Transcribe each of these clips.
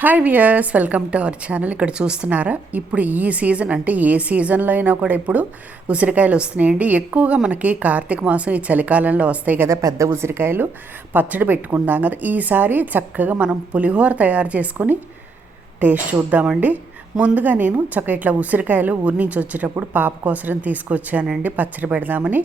Hi viewers welcome to our channel ఇక్కడ చూస్తున్నారా? ఇప్పుడు ఈ సీజన్ అంటే ఏ సీజన్లో అయినా కూడా ఇప్పుడు ఉసిరికాయలు వస్తున్నాయండి. ఎక్కువగా మనకి కార్తీక మాసం ఈ చలికాలంలో వస్తాయి కదా పెద్ద ఉసిరికాయలు. పచ్చడి పెట్టుకుందాం కదా. ఈసారి చక్కగా మనం పులిహోర తయారు చేసుకొని టేస్ట్ చూద్దామండి. ముందుగా నేను చక్క ఇట్లా ఉసిరికాయలు ఊరి నుంచి వచ్చేటప్పుడు పాప కోసరం తీసుకొచ్చానండి పచ్చడి పెడదామని.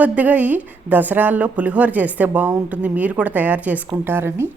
కొద్దిగా ఈ దసరాల్లో పులిహోర చేస్తే బాగుంటుంది మీరు కూడా తయారు చేసుకుంటారని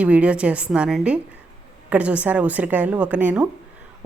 ఈ వీడియో చేస్తున్నానండి. ఇక్కడ చూసారా ఉసిరికాయలు? ఒక నేను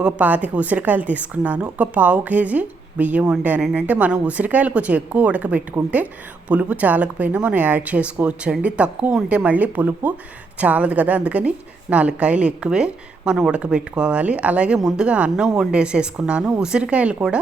ఒక పాతిక ఉసిరికాయలు తీసుకున్నాను. ఒక పావు కేజీ బియ్యం వండానండి అంటే మనం ఉసిరికాయలు కొంచెం ఎక్కువ ఉడకబెట్టుకుంటే పులుపు చాలకపోయినా మనం యాడ్ చేసుకోవచ్చండి. తక్కువ ఉంటే మళ్ళీ పులుపు చాలదు కదా. అందుకని నాలుగు కాయలు ఎక్కువే మనం ఉడకబెట్టుకోవాలి. అలాగే ముందుగా అన్నం వండేసేసుకున్నాను. ఉసిరికాయలు కూడా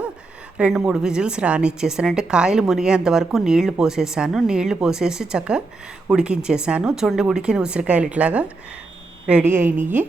రెండు మూడు విజిల్స్ రానిచ్చేసాను. అంటే కాయలు మునిగేంత వరకు నీళ్ళు పోసేసాను. నీళ్ళు పోసేసి చక్క ఉడికించేసాను. చూడండి ఉడికిన ఉసిరికాయలు ఇట్లాగా రెడీ అయినాయి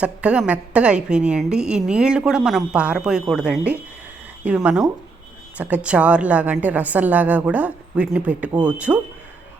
చక్కగా మెత్తగా అయిపోయినాయండి. ఈ నీళ్ళు కూడా మనం పారపోయకూడదండి. ఇవి మనం చక్క చారులాగా అంటే రసంలాగా కూడా వీటిని పెట్టుకోవచ్చు.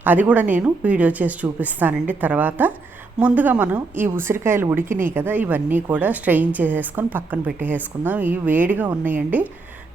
అది కూడా నేను వీడియో చేసి చూపిస్తానండి తర్వాత. ముందుగా మనం ఈ ఉసిరికాయలు ఉడికినాయి కదా ఇవన్నీ కూడా స్ట్రెయిన్ చేసేసుకొని పక్కన పెట్టేసుకుందాం. ఇవి వేడిగా ఉన్నాయండి.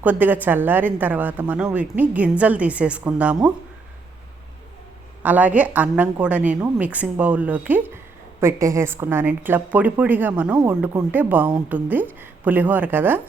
కొద్దిగా చల్లారిన తర్వాత మనం వీటిని గింజలు తీసేసుకుందాము. అలాగే అన్నం కూడా నేను మిక్సింగ్ బౌల్లోకి పెట్టేసుకున్నాను ఇట్లా పొడి పొడిగా మనం వండుకుంటే బాగుంటుంది. పులిహోర కదా?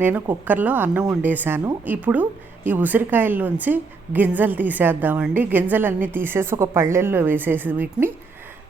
నేను కుక్కర్లో అన్నం వండేశాను. ఇప్పుడు ఈ ఉసిరికాయల్లోంచి గింజలు తీసేద్దామండి. గింజలన్నీ తీసేసి ఒక పళ్ళెల్లో వేసేసి వీటిని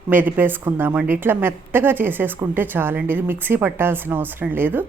మెదిపేసుకుందామండి. ఇట్లా మెత్తగా చేసేసుకుంటే చాలండి. ఇది మిక్సీ పట్టాల్సిన అవసరం లేదు.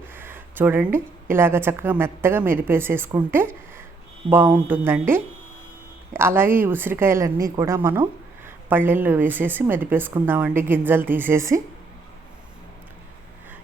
చూడండి ఇలాగ చక్కగా మెత్తగా మెదిపేసేసుకుంటే బాగుంటుందండి. అలాగే ఈ ఉసిరికాయలన్నీ కూడా మనం పళ్ళెల్లో వేసేసి మెదిపేసుకుందామండి గింజలు తీసేసి.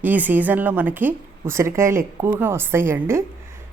ఈ సీజన్లో మనకి ఉసిరికాయలు ఎక్కువగా వస్తాయండి.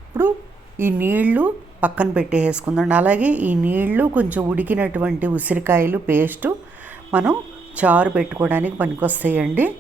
ఇప్పుడు ఈ నీళ్ళు పక్కన పెట్టేసుకుందాం అలాగే ఈ నీళ్ళు కొంచెం ఉడికినటువంటి ఉసిరికాయలు పేస్టు మనం చారు పెట్టుకోవడానికి పనికొస్తాయండి.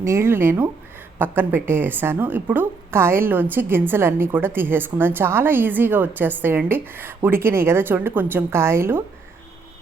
నీళ్ళు నేను పక్కన పెట్టేసాను. ఇప్పుడు కాయల్లోంచి గింజలన్నీ కూడా తీసేసుకుందాం. చాలా ఈజీగా వచ్చేస్తాయండి. ఉడికినాయి కదా చూడండి కొంచెం కాయలు.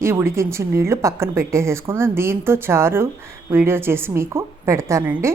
ఈ ఉడికించిన నీళ్ళు పక్కన పెట్టేసేసుకుందాం. దీంతో చారు వీడియో చేసి మీకు పెడతానండి.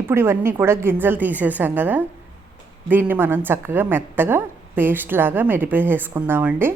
ఇప్పుడు ఇవన్నీ కూడా గింజలు తీసేసాం కదా. దీన్ని మనం చక్కగా మెత్తగా పేస్ట్ లాగా మెరిపేసేసుకుందామండి.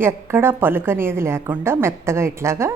ఎక్కడ పలుకు అనేది లేకుండా మెత్తగా ఇట్లాగా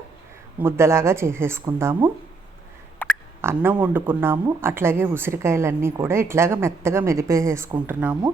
ముద్దలాగా చేసేసుకుందాము. అన్నం వండుకున్నాము. అట్లాగే ఉసిరికాయలన్నీ కూడా ఇట్లాగా మెత్తగా మెదిపేసేసుకుంటున్నాము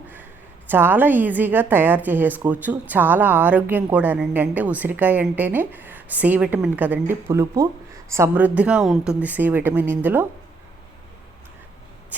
చాలా ఈజీగా తయారు చేసేసుకోవచ్చు. చాలా ఆరోగ్యం కూడానండి. అంటే ఉసిరికాయ అంటేనే సి విటమిన్ కదండి. పులుపు సమృద్ధిగా ఉంటుంది సి విటమిన్ ఇందులో.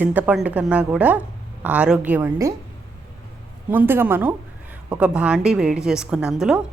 చింతపండు కన్నా కూడా ఆరోగ్యం అండి. ముందుగా మనం ఒక భాండీ వేడి చేసుకున్న అందులో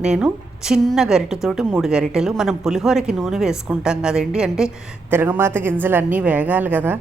నేను చిన్న గరిటెతోటి మూడు గరిటెలు మనం పులిహోరకి నూనె వేసుకుంటాం కదండి. అంటే తిరగమాత గింజలు అన్నీ వేగాలి కదా.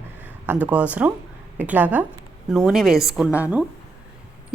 అందుకోసం ఇట్లాగా నూనె వేసుకున్నాను.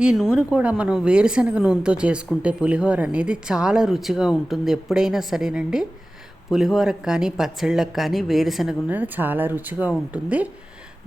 ఈ నూనె కూడా మనం వేరుశనగ నూనెతో చేసుకుంటే పులిహోర అనేది చాలా రుచిగా ఉంటుంది. ఎప్పుడైనా సరేనండి. పులిహోరకు కానీ పచ్చళ్ళకు కానీ వేరుశనగ నూనె చాలా రుచిగా ఉంటుంది.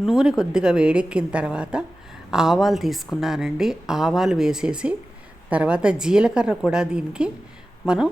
నూనె కొద్దిగా వేడెక్కిన తర్వాత ఆవాలు తీసుకున్నానండి. ఆవాలు వేసేసి తర్వాత జీలకర్ర కూడా దీనికి మనం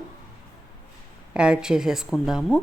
యాడ్ చేసేసుకుందాము.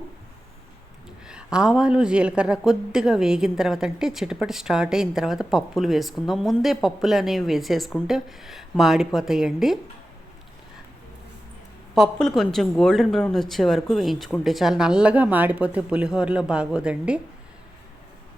ఆవాలు జీలకర్ర కొద్దిగా వేగిన తర్వాత అంటే చిటపట స్టార్ట్ అయిన తర్వాత పప్పులు వేసుకుందాం. ముందే పప్పులు అనేవి వేసేసుకుంటే మాడిపోతాయండి. పప్పులు కొంచెం గోల్డెన్ బ్రౌన్ వచ్చే వరకు వేయించుకుంటే చాలా. నల్లగా మాడిపోతే పులిహోరలో బాగోదండి.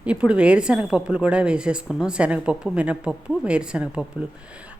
ఇప్పుడు వేరుశనగ పప్పులు కూడా వేసేసుకున్నాం శనగపప్పు మినప్పప్పు వేరుశనగ పప్పులు.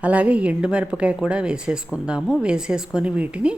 అలాగే ఎండుమిరపకాయ కూడా వేసేసుకుందాము. వేసేసుకొని వీటిని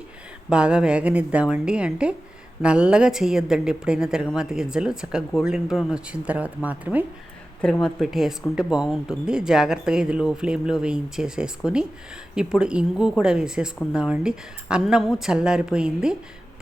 బాగా వేగనిద్దామండి. అంటే నల్లగా చేయొద్దండి ఎప్పుడైనా తిరగమాత గింజలు. చక్కగా గోల్డెన్ బ్రౌన్ వచ్చిన తర్వాత మాత్రమే తిరగమాత పెట్టి వేసుకుంటే బాగుంటుంది. జాగ్రత్తగా ఇది లో ఫ్లేమ్లో వేయించేసేసుకొని ఇప్పుడు ఇంగు కూడా వేసేసుకుందామండి. అన్నము చల్లారిపోయింది.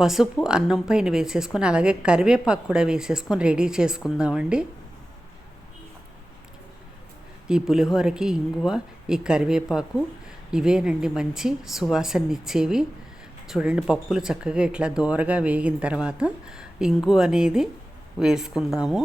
పసుపు అన్నం పైన వేసేసుకొని అలాగే కరివేపాకు కూడా వేసేసుకొని రెడీ చేసుకుందామండి. ఈ పులిహోరకి ఇంగువ ఈ కరివేపాకు ఇవేనండి మంచి సువాసననిచ్చేవి చూడండి పప్పులు చక్కగా ఇట్లా దోరగా వేగిన తర్వాత ఇంగు అనేది వేసుకుందాము.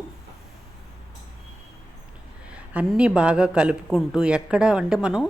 అన్నీ బాగా కలుపుకుంటూ ఎక్కడ అంటే మనం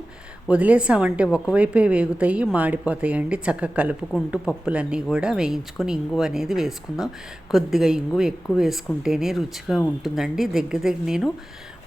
వదిలేసామంటే ఒకవైపే వేగుతాయి మాడిపోతాయండి. చక్కగా కలుపుకుంటూ పప్పులన్నీ కూడా వేయించుకొని ఇంగు అనేది వేసుకుందాం. కొద్దిగా ఇంగు ఎక్కువ వేసుకుంటేనే రుచిగా ఉంటుందండి. దగ్గర దగ్గర నేను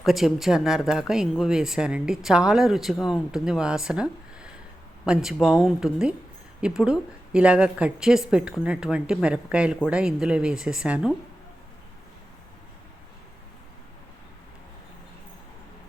ఒక చెంచాన్నర దాకా ఇంగు వేసానండి చాలా రుచిగా ఉంటుంది వాసన మంచి బాగుంటుంది. ఇప్పుడు ఇలాగ కట్ చేసి పెట్టుకున్నటువంటి మిరపకాయలు కూడా ఇందులో వేసేసాను.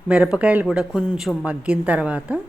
మిరపకాయలు కూడా కొంచెం మగ్గిన తర్వాత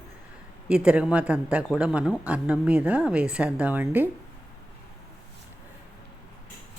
ఈ తిరగమాత అంతా కూడా మనం అన్నం మీద వేసేద్దామండి.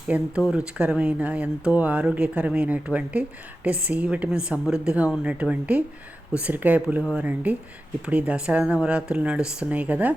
ఎంతో రుచికరమైన ఎంతో ఆరోగ్యకరమైనటువంటి అంటే సి విటమిన్ సమృద్ధిగా ఉన్నటువంటి ఉసిరికాయ పులిహోర అండి. ఇప్పుడు ఈ దసరా నవరాత్రులు నడుస్తున్నాయి కదా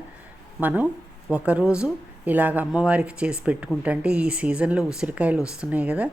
మనం ఒకరోజు ఇలాగ అమ్మవారికి చేసి పెట్టుకుంటుంటే ఈ సీజన్లో ఉసిరికాయలు వస్తున్నాయి కదా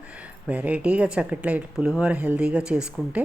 వెరైటీగా చక్కట్ల పులిహోర హెల్తీగా చేసుకుంటే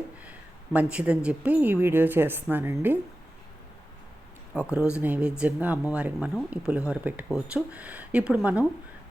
మంచిదని చెప్పి ఈ వీడియో చేస్తున్నానండి. ఒకరోజు నైవేద్యంగా అమ్మవారికి మనం ఈ పులిహోర పెట్టుకోవచ్చు. ఇప్పుడు మనం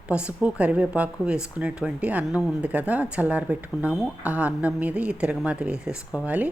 పసుపు కరివేపాకు వేసుకునేటువంటి అన్నం ఉంది కదా చల్లారి పెట్టుకున్నాము ఆ అన్నం మీద ఈ తిరగమాత వేసేసుకోవాలి.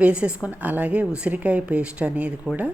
వేసేసుకొని అలాగే ఉసిరికాయ పేస్ట్ అనేది కూడా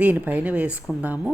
దీనిపైన వేసుకుందాము.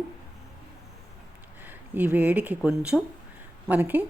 ఈ వేడికి కొంచెం మనకి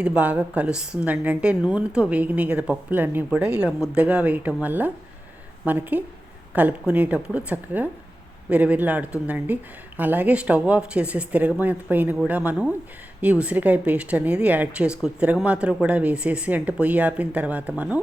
ఇది బాగా కలుస్తుందండి. అంటే నూనెతో వేగినాయి కదా పప్పులన్నీ కూడా ఇలా ముద్దగా వేయటం వల్ల మనకి కలుపుకునేటప్పుడు చక్కగా విరవిరలాడుతుందండి. అలాగే స్టవ్ ఆఫ్ చేసేసి తిరగమాత పైన కూడా మనం ఈ ఉసిరికాయ పేస్ట్ అనేది యాడ్ చేసుకోవచ్చు. తిరగమాతలో కూడా వేసేసి అంటే పొయ్యి ఆపిన తర్వాత మనం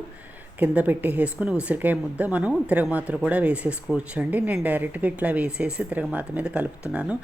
కింద పెట్టేసుకుని ఉసిరికాయ ముద్ద మనం తిరగమాతలు కూడా వేసేసుకోవచ్చు అండి నేను డైరెక్ట్గా ఇట్లా వేసేసి తిరగమాత మీద కలుపుతున్నాను.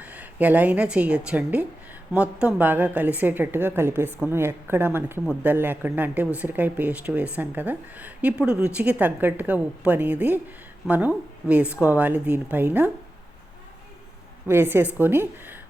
ఎలా అయినా చేయొచ్చండి. మొత్తం బాగా కలిసేటట్టుగా కలిపేసుకున్నాం. ఎక్కడ మనకి ముద్దలు లేకుండా అంటే ఉసిరికాయ పేస్ట్ వేసాం కదా ఇప్పుడు రుచికి తగ్గట్టుగా ఉప్పు అనేది మనం వేసుకోవాలి. దీనిపైన వేసేసుకొని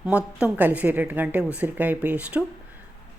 మొత్తం కలిసేటట్టుగా అంటే ఉసిరికాయ పేస్టు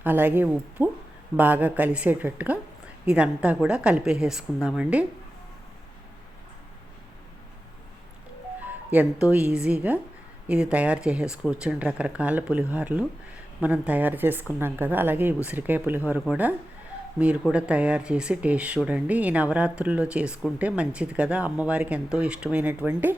అలాగే ఉప్పు బాగా కలిసేటట్టుగా ఇదంతా కూడా కలిపేసేసుకుందామండి. ఎంతో ఈజీగా ఇది తయారు చేసేసుకోవచ్చండి రకరకాల పులిహోరలు మనం తయారు చేసుకున్నాం కదా అలాగే ఈ ఉసిరికాయ పులిహోర కూడా మీరు కూడా తయారు చేసి టేస్ట్ చూడండి. ఈ నవరాత్రుల్లో చేసుకుంటే మంచిది కదా అమ్మవారికి ఎంతో ఇష్టమైనటువంటి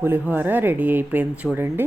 పులిహోర రెడీ అయిపోయింది చూడండి.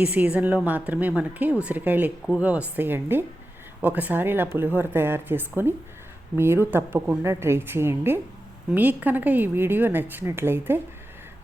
ఈ సీజన్లో మాత్రమే మనకి ఉసిరికాయలు ఎక్కువగా వస్తాయండి. ఒకసారి ఇలా పులిహోర తయారు చేసుకొని మీరు తప్పకుండా ట్రై చేయండి. మీకు కనుక ఈ వీడియో నచ్చినట్లయితే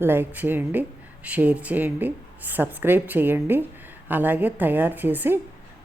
లైక్ చేయండి. షేర్ చేయండి సబ్స్క్రైబ్ చేయండి అలాగే తయారు చేసి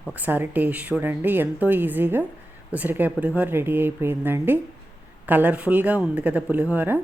ఒకసారి టేస్ట్ చూడండి. ఎంతో ఈజీగా ఉసిరికాయ పులిహోర రెడీ అయిపోయిందండి. కలర్ఫుల్గా ఉంది కదా పులిహోర.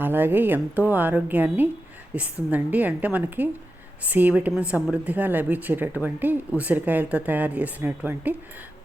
అలాగే ఎంతో ఆరోగ్యాన్ని ఇస్తుందండి. అంటే మనకి సి విటమిన్ సమృద్ధిగా లభించేటటువంటి ఉసిరికాయలతో తయారు చేసినటువంటి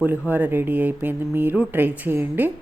పులిహోర రెడీ అయిపోయింది. మీరు ట్రై చేయండి.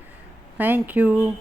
Thank you.